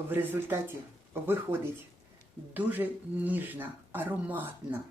В результаті виходить дуже ніжна, ароматна,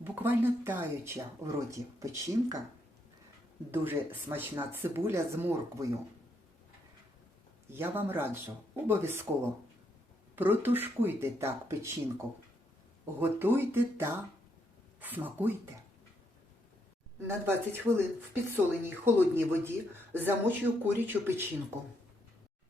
буквально таюча в роті печінка, дуже смачна цибуля з морквою. Я вам раджу обов'язково протушкуйте так печінку, готуйте та смакуйте. На 20 хвилин в підсоленій холодній воді замочую курячу печінку.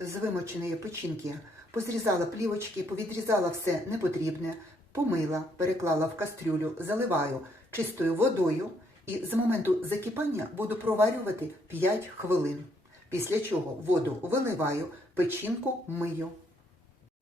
З вимоченої печінки позрізала плівочки, повідрізала все непотрібне, помила, переклала в кастрюлю, заливаю чистою водою і з моменту закипання буду проварювати 5 хвилин. Після чого воду виливаю, печінку мию.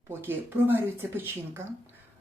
Поки проварюється печінка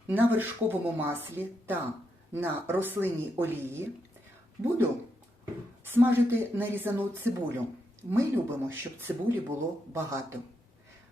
на вершковому маслі та на рослинній олії, буду смажити нарізану цибулю. Ми любимо, щоб цибулі було багато.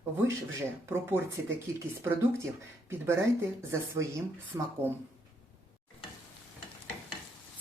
Ви ж вже пропорції та кількість продуктів підбирайте за своїм смаком.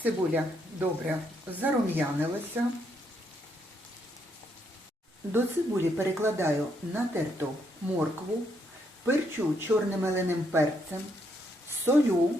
Цибуля добре зарум'янилася. До цибулі перекладаю натерту моркву, перчу чорним меленим перцем, солю,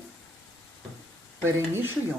перемішую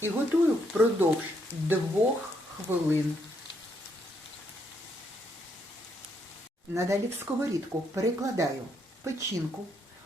і готую впродовж двох хвилин. Надалі в сковорідку перекладаю печінку,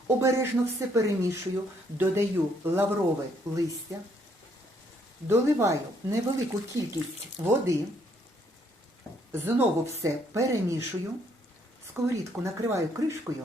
обережно все перемішую, додаю лаврове листя, доливаю невелику кількість води, знову все перемішую, сковорідку накриваю кришкою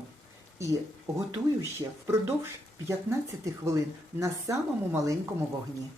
і готую ще впродовж 15 хвилин на самому маленькому вогні.